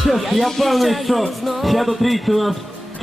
що ж, я впевнений, що свято трійці у нас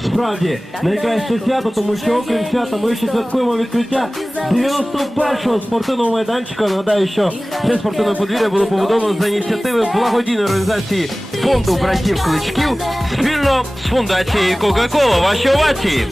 справді найкраще свято, тому що окрім свята ми ще святкуємо відкриття 91-го спортивного майданчика. Нагадаю, що це спортивне подвір'я було побудовано за ініціативи благодійної організації фонду братів Кличків спільно з фундацією Кока-Кола. Ваші овації!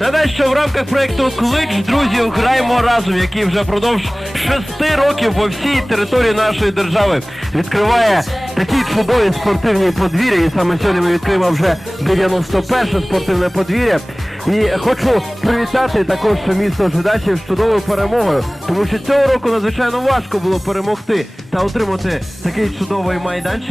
Нагадаю, що в рамках проєкту Клич друзів граємо разом, який вже впродовж шести років по всій території нашої держави відкриває такі чудові спортивні подвір'я. І саме сьогодні ми відкриємо вже 91 спортивне подвір'я. І хочу привітати також місто Жидачів з чудовою перемогою, тому що цього року надзвичайно важко було перемогти та отримати такий чудовий майданчик.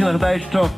Нагадаю, що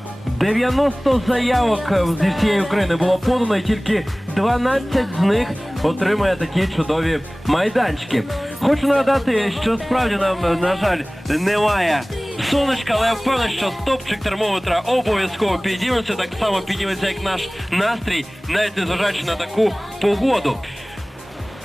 90 заявок зі всієї України було подано, і тільки 12 з них отримає такі чудові майданчики. Хочу нагадати, що справді нам, на жаль, немає сонечка, але я впевнений, що стопчик термометра обов'язково підніметься, так само підніметься, як наш настрій, навіть незважаючи на таку погоду.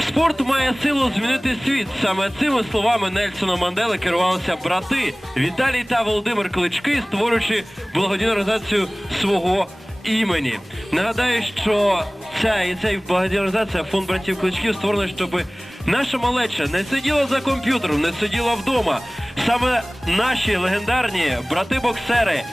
Спорт має силу змінити світ. Саме цими словами Нельсона Мандели керувалися брати Віталій та Володимир Клички, створюючи благодійну організацію свого імені. Нагадаю, що ця і ця благодійна організація фонд братів Кличків створена, щоб наша малеча не сиділа за комп'ютером, не сиділа вдома. Саме наші легендарні брати-боксери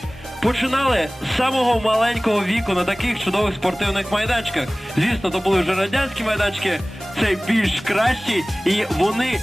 Починали з самого маленького віку на таких чудових спортивних майданчиках. Звісно, то були вже радянські майданчики, це більш кращі, і вони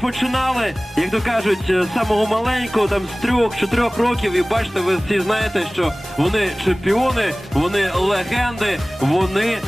починали, як то кажуть, з самого маленького, там з трьох-чотирьох років. І бачите, ви всі знаєте, що вони чемпіони, вони легенди, вони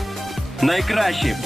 найкращі.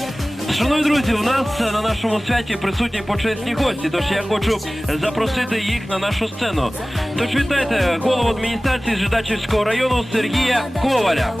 Шановні друзі, у нас на нашому святі присутні почесні гості, тож я хочу запросити їх на нашу сцену. Тож вітайте голову адміністрації Жидачівського району Сергія Коваля.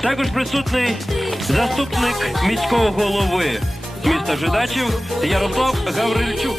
Також присутній заступник міського голови міста Жидачів Ярослав Гаврильчук.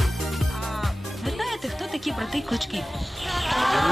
Ви знаєте, хто такі брати клички?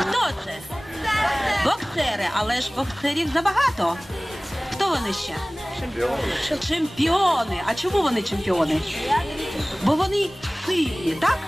Хто це? Боксери, але ж боксерів забагато. Хто вони ще? Чемпіони. Чемпіони. А чому вони чемпіони? Бо вони сильні, так?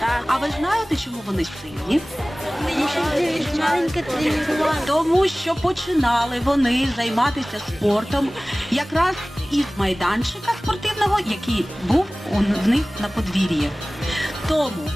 Так. А ви знаєте, чому вони сильні? Тому що починали вони займатися спортом якраз із майданчика спортивного, який був у них на подвір'ї. Тому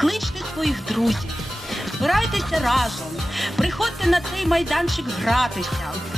кличте своїх друзів, збирайтеся разом, приходьте на цей майданчик гратися.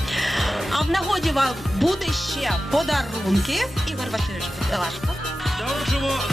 В нагоді вам буде ще подарунки. Ігор Васильович, будь ласка.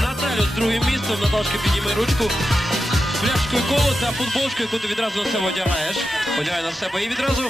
Наталю з другим місцем. Наталочка, підійми ручку. Пляшкою коло та футболочкою, яку ти відразу на себе одягаєш. Одягай на себе і відразу.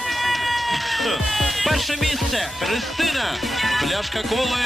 Перше місце. Христина. Пляшка коли,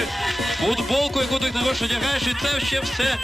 футболку, яку ти також одягаєш, і це ще все.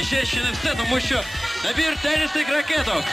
І ще ще не все, тому що набір тенісних ракеток.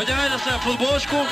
Одягай на себе футболочку.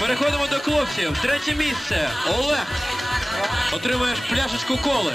Переходимо до хлопців. Третє місце. Олег. Отримуєш пляшечку коли.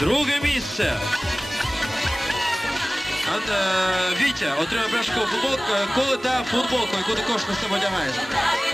Друге місце. Ан- е, Вітя отримав пляшку е, коли та футболку, яку також на себе одягаєш.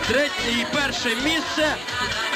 Третє і перше місце.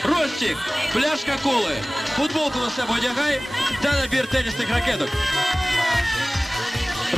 Ростік, пляшка коли. Футболку на себе одягай та набір тенісних ракеток.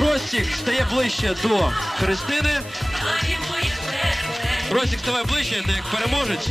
Ростік стає ближче до Христини. Ростік ставай ближче, ти як переможець.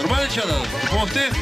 Нормально надо? Допомогти?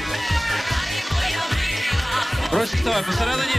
Ростик, ставай посередині.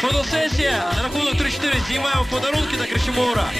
Фотосесія. На рахунок 3-4 знімаємо подарунки та кричимо ура.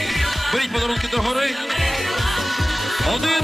Беріть подарунки до гори. Один,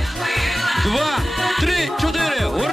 два, три, чотири. Ура!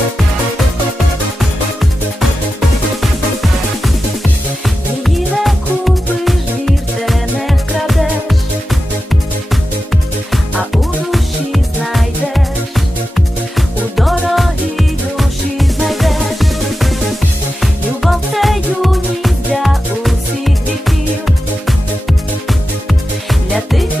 Até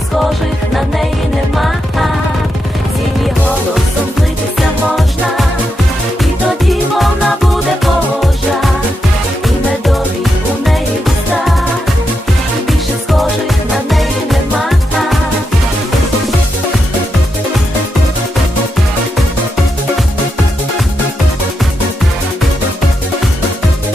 схожих на неї нема.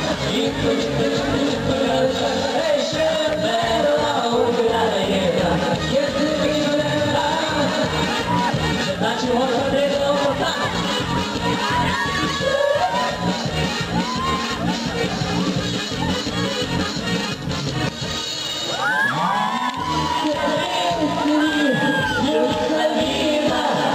Thank you.